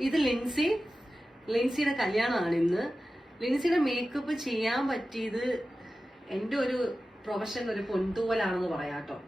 ഇത് ലിൻസി. ലിൻസിയുടെ കല്യാണമാണ് ഇന്ന്. ലിൻസിയുടെ മേക്കപ്പ് ചെയ്യാൻ പറ്റിയത് എന്റെ ഒരു പ്രൊഫഷൻ ഒരു പൊൻതൂവലാണെന്ന് പറയാട്ടോ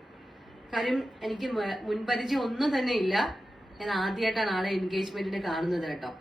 കാര്യം എനിക്ക് മുൻപരിചയം ഒന്നും തന്നെ ഇല്ല. ഞാൻ ആദ്യമായിട്ടാണ് ആളെ എൻഗേജ്മെന്റിന് കാണുന്നത് കേട്ടോ.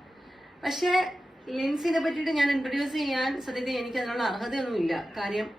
പക്ഷേ ലിൻസിനെ പറ്റിയിട്ട് ഞാൻ ഇൻട്രൊഡ്യൂസ് ചെയ്യാൻ സത്യത്തിൽ എനിക്ക് അതിനുള്ള അർഹതയൊന്നുമില്ല. കാര്യം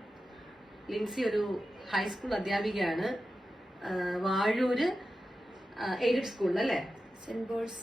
ലിൻസി ഒരു ഹൈസ്കൂൾ അധ്യാപികയാണ്. വാഴൂര് എയ്ഡഡ് സ്കൂളിൽ അല്ലേ? Saint Paul's.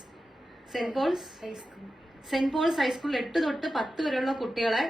Saint Paul's? High school saint Paul's ഹൈസ്കൂളിൽ എട്ട് തൊട്ട് പത്ത് വരെയുള്ള കുട്ടികളെ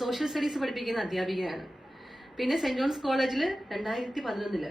സോഷ്യൽ സ്റ്റഡീസ് പഠിപ്പിക്കുന്ന അധ്യാപികയാണ്. പിന്നെ സെന്റ് ജോൺസ് കോളേജിൽ രണ്ടായിരത്തി പതിനൊന്നിൽ.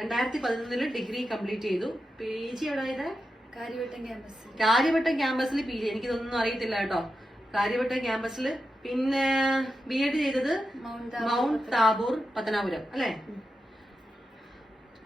രണ്ടായിരത്തി പതിനൊന്നിൽ ഡിഗ്രി കംപ്ലീറ്റ് ചെയ്തു. പി ജി എവിടെ ചെയ്തേ കാര്യവട്ടം ക്യാമ്പസിൽ കാര്യവട്ടം ക്യാമ്പസിൽ പി ജി. എനിക്കിതൊന്നും അറിയത്തില്ല കേട്ടോ. കാര്യവട്ടം ക്യാമ്പസിൽ പിന്നെ ബി എഡ് ചെയ്തത് മൗണ്ട് താബൂർ പത്തനാപുരം. അല്ലേ?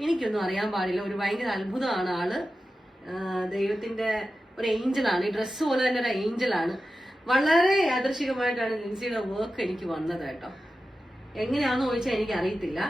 എനിക്കൊന്നും അറിയാൻ പാടില്ല. ഒരു ഭയങ്കര അത്ഭുതമാണ് ആൾ. ദൈവത്തിന്റെ ഒരു ഏഞ്ചലാണ് ഈ ഡ്രസ്സ് പോലെ തന്നെ ഒരു ഏഞ്ചലാണ് വളരെ യാദർശികമായിട്ടാണ് ലിൻസിയുടെ വർക്ക് എനിക്ക് വന്നത് കേട്ടോ. എങ്ങനെയാണെന്ന് ചോദിച്ചാൽ എനിക്ക് അറിയത്തില്ല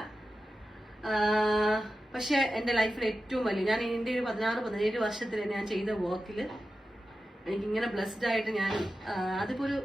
പക്ഷെ എന്റെ ലൈഫിൽ ഏറ്റവും വലിയ ഞാൻ എന്റെ ഒരു പതിനാറ് പതിനേഴ് വർഷത്തിൽ ഞാൻ ചെയ്ത വർക്കിൽ എനിക്കിങ്ങനെ ബ്ലെസ്ഡ് ആയിട്ട് ഞാൻ അതിപ്പോ ഒരു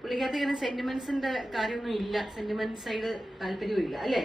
പുള്ളിക്കകത്ത് ഇങ്ങനെ സെന്റിമെന്റ്സിന്റെ കാര്യമൊന്നും ഇല്ല. സെന്റിമെന്റ് സൈഡ് താല്പര്യവും ഇല്ല അല്ലേ?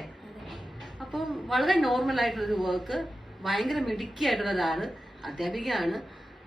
അപ്പം വളരെ നോർമൽ ആയിട്ടുള്ള ഒരു വർക്ക് ഭയങ്കര ആയിട്ടുള്ളതാണ് അധ്യാപികയാണ്.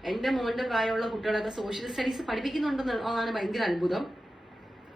എന്റെ മോന്റെ പ്രായമുള്ള കുട്ടികളൊക്കെ സോഷ്യൽ സ്റ്റഡീസ് പഠിപ്പിക്കുന്നുണ്ടെന്നാണ് ഭയങ്കര അത്ഭുതം.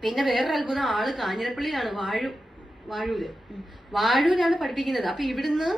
പിന്നെ വേറൊരു അത്ഭുതം ആൾ കാഞ്ഞിരപ്പള്ളിയിലാണ് വാഴു വാഴൂര്. വാഴൂരാണ് പഠിപ്പിക്കുന്നത്. അപ്പൊ ഇവിടുന്ന്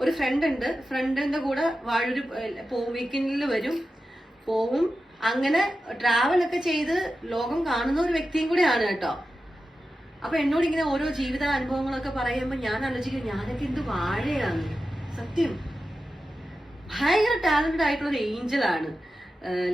ഒരു ഫ്രണ്ട് ഉണ്ട്. ഫ്രണ്ടിന്റെ കൂടെ വാഴൂര് പോവും വീക്കെൻഡിൽ വരും. പോവും. അങ്ങനെ ട്രാവൽ ഒക്കെ ചെയ്ത് ലോകം കാണുന്ന ഒരു വ്യക്തിയും കൂടെയാണ് കേട്ടോ. അപ്പൊ എന്നോട് ഇങ്ങനെ ഓരോ ജീവിത അനുഭവങ്ങളൊക്കെ പറയുമ്പോ ഞാൻ ആലോചിക്കും ഞാനൊക്കെ എന്ത് വാഴയാണ്? സത്യം. ഭയങ്കര ടാലന്റഡ് ആയിട്ടുള്ള ഒരു ഏഞ്ചലാണ്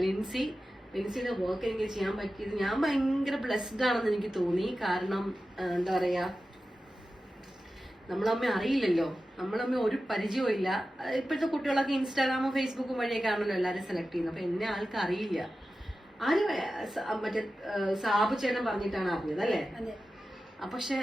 ലിൻസി. ലിൻസിയുടെ വർക്ക് എനിക്ക് ചെയ്യാൻ പറ്റിയത് ഞാൻ ഭയങ്കര ബ്ലെസ്ഡ് ആണെന്ന് എനിക്ക് തോന്നി. കാരണം എന്താ പറയാ നമ്മളമ്മ അറിയില്ലല്ലോ. നമ്മളമ്മ ഒരു പരിചയവും ഇല്ല ഇപ്പോഴത്തെ കുട്ടികളൊക്കെ ഇൻസ്റ്റാഗ്രാമും ഫേസ്ബുക്കും വഴിയൊക്കെ ആണല്ലോ എല്ലാവരും സെലക്ട് ചെയ്യുന്നത്. അപ്പൊ എന്നെ ആൾക്ക് അറിയില്ല. ആര് മറ്റേ സാബു ചേട്ടൻ പറഞ്ഞിട്ടാണ് അറിഞ്ഞത് അല്ലേ? പക്ഷെ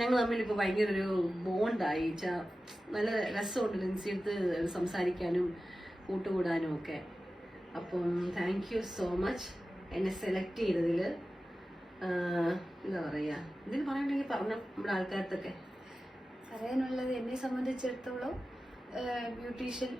ഞങ്ങൾ തമ്മിൽ ഇപ്പൊ ഭയങ്കര ഒരു ബോണ്ടായി. വെച്ചാൽ നല്ല രസമുണ്ട് ലിൻസി സംസാരിക്കാനും കൂട്ടുകൂടാനും ഒക്കെ. അപ്പം താങ്ക് യു സോ മച്ച് എന്നെ സെലക്ട് ചെയ്തതിൽ എന്താ പറയാ ഇതിന് പറയണ്ടെങ്കിൽ പറഞ്ഞു നമ്മുടെ ആൾക്കാർക്കൊക്കെ പറയാനുള്ളത് എന്നെ സംബന്ധിച്ചിടത്തോളം ബ്യൂട്ടീഷ്യൻ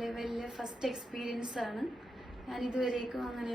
ലെവലിലെ ഫസ്റ്റ് എക്സ്പീരിയൻസ് ആണ്. ഞാൻ ഇതുവരേക്കും അങ്ങനെ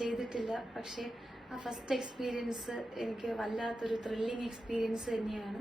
ചെയ്തിട്ടില്ല. പക്ഷേ ആ ഫസ്റ്റ് എക്സ്പീരിയൻസ് എനിക്ക് വല്ലാത്തൊരു ത്രില്ലിങ് എക്സ്പീരിയൻസ് തന്നെയാണ്.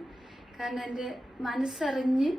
കാരണം എന്റെ മനസ്സറിഞ്ഞ്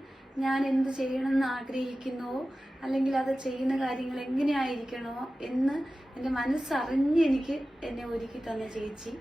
ഞാൻ എന്ത് ചെയ്യണമെന്ന് ആഗ്രഹിക്കുന്നുവോ അല്ലെങ്കിൽ അത് ചെയ്യുന്ന കാര്യങ്ങൾ എങ്ങനെയായിരിക്കണോ എന്ന് എന്റെ മനസ്സറിഞ്ഞ് എനിക്ക് എന്നെ ഒരുക്കി തന്ന ചേച്ചി.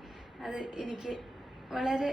അത് എനിക്ക് വളരെ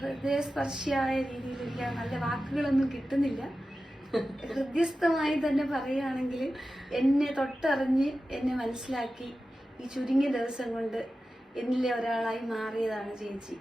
ഹൃദയസ്പർശിയായ രീതിയിൽ എനിക്ക് നല്ല വാക്കുകളൊന്നും കിട്ടുന്നില്ല. ഹൃദ്യസ്ഥമായി തന്നെ പറയുകയാണെങ്കിൽ എന്നെ തൊട്ടറിഞ്ഞ് എന്നെ മനസ്സിലാക്കി ഈ ചുരുങ്ങിയ ദിവസം കൊണ്ട് എന്നിലെ ഒരാളായി മാറിയതാണ് ചേച്ചി.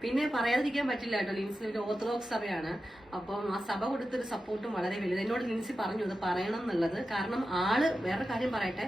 പിന്നെ പറയാതിരിക്കാൻ പറ്റില്ല കേട്ടോ ലിൻസി ഒരു ഓർത്തഡോക്സ് സഭയാണ്. അപ്പം ആ സഭ കൊടുത്തൊരു സപ്പോർട്ടും വളരെ വലുത്. എന്നോട് ലിൻസി പറഞ്ഞു അത് പറയണം എന്നുള്ളത്. കാരണം ആൾ വേറെ കാര്യം പറയട്ടെ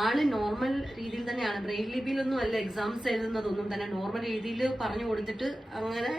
ആൾ നോർമൽ രീതിയിൽ തന്നെയാണ്. ബ്രെയിൻ ലിപിയിലൊന്നും അല്ല എക്സാംസ് എഴുതുന്നതൊന്നും തന്നെ നോർമൽ രീതിയിൽ പറഞ്ഞു കൊടുത്തിട്ട് അങ്ങനെ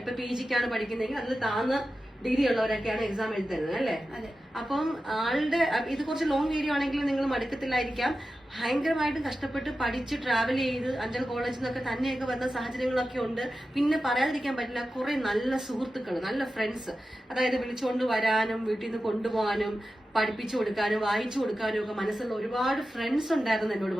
ഇപ്പൊ പി ജിക്കാണ് പഠിക്കുന്നതെങ്കിൽ അതിൽ താഴ്ന്ന ഡിഗ്രി ഉള്ളവരൊക്കെയാണ് എക്സാം എഴുതുന്നത് അല്ലേ? അതെ. അപ്പം ആളുടെ ഇത് കുറച്ച് ലോങ് വീഡിയോ ആണെങ്കിലും നിങ്ങൾ മടുക്കത്തില്ലായിരിക്കാം. ഭയങ്കരമായിട്ട് കഷ്ടപ്പെട്ട് പഠിച്ച് ട്രാവൽ ചെയ്ത് അഞ്ചൽ കോളേജിൽ നിന്നൊക്കെ തന്നെയൊക്കെ വന്ന സാഹചര്യങ്ങളൊക്കെ ഉണ്ട്. പിന്നെ പറയാതിരിക്കാൻ പറ്റില്ല കുറെ നല്ല സുഹൃത്തുക്കൾ നല്ല ഫ്രണ്ട്സ് അതായത് വിളിച്ചുകൊണ്ട് വരാനും വീട്ടിൽ നിന്ന് കൊണ്ടുപോകാനും പഠിപ്പിച്ചു കൊടുക്കാനും വായിച്ചു കൊടുക്കാനും ഒക്കെ മനസ്സുള്ള ഒരുപാട് ഫ്രണ്ട്സ് ഉണ്ടായിരുന്നു എന്നോട്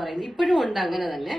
പറയുന്നത്. ഇപ്പോഴും ഉണ്ട് അങ്ങനെ തന്നെ.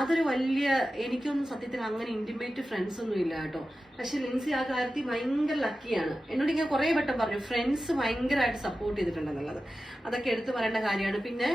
അതൊരു വലിയ എനിക്കൊന്നും സത്യത്തിൽ അങ്ങനെ ഇന്റിമേറ്റ് ഫ്രണ്ട്സ് ഒന്നും ഇല്ല കേട്ടോ. പക്ഷെ ലിൻസി ആ കാര്യത്തിൽ ഭയങ്കര ലക്കിയാണ് എന്നോട് ഇങ്ങനെ കുറെ വട്ടം പറഞ്ഞു ഫ്രണ്ട്സ് ഭയങ്കരമായിട്ട് സപ്പോർട്ട് ചെയ്തിട്ടുണ്ടെന്നുള്ളത് അതൊക്കെ എടുത്തു പറയേണ്ട കാര്യമാണ്. പിന്നെ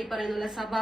ഈ പറയുന്ന പോലെ സഭ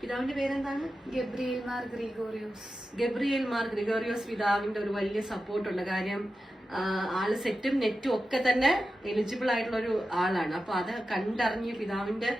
പിതാവിന്റെ പേരെന്താണ്? ഗബ്രിയേൽ മാർ ഗ്രിഗോറിയോസ്. ഗബ്രിയേൽ മാർ ഗ്രിഗോറിയോസ് പിതാവിന്റെ ഒരു വലിയ സപ്പോർട്ട് ഉണ്ട് കാര്യം ആൾ സെറ്റും നെറ്റും ഒക്കെ തന്നെ എലിജിബിൾ ആയിട്ടുള്ള ഒരു ആളാണ്. അപ്പൊ അത് കണ്ടറിഞ്ഞ് പിതാവിന്റെ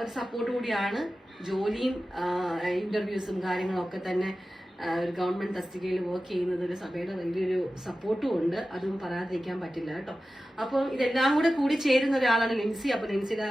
ഒരു സപ്പോർട്ട് കൂടിയാണ്. ജോലിയും ഇന്റർവ്യൂസും കാര്യങ്ങളും ഒക്കെ തന്നെ ഒരു ഗവൺമെന്റ് തസ്തികയിൽ വർക്ക് ചെയ്യുന്നത് ഒരു സഭയുടെ വലിയൊരു സപ്പോർട്ടും ഉണ്ട്. അതും പറയാതിരിക്കാൻ പറ്റില്ല കേട്ടോ. അപ്പോൾ ഇതെല്ലാം കൂടെ കൂടി ചേരുന്ന ഒരാളാണ് ലിൻസി. അപ്പൊ ലിൻസിയുടെ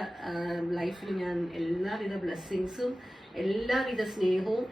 ലൈഫിൽ ഞാൻ എല്ലാവിധ ബ്ലെസ്സിങ്സും എല്ലാവിധ സ്നേഹവും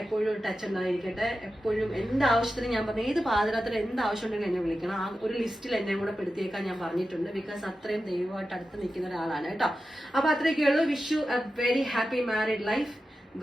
എപ്പോഴും എപ്പോഴും ടച്ച് ഉണ്ടായിരിക്കട്ടെ. എപ്പോഴും എന്ത് ആവശ്യത്തിന് ഞാൻ പറഞ്ഞു ഏത് പാചകത്തിൽ എന്ത് ആവശ്യം ഉണ്ടെങ്കിലും എന്നെ വിളിക്കണം. ആ ഒരു ലിസ്റ്റിൽ എന്നെ കൂടെ പെടുത്തിയേക്കാൻ ഞാൻ പറഞ്ഞിട്ടുണ്ട്. ബിക്കോസ് അത്രയും ദൈവമായിട്ട് അടുത്ത് നിൽക്കുന്ന ഒരാളാണ് കേട്ടോ. അപ്പൊ അത്രയൊക്കെ ഉള്ളൂ. Wish you a very happy married life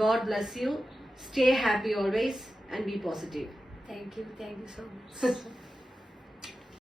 God bless you stay happy always and be positive thank you thank you so much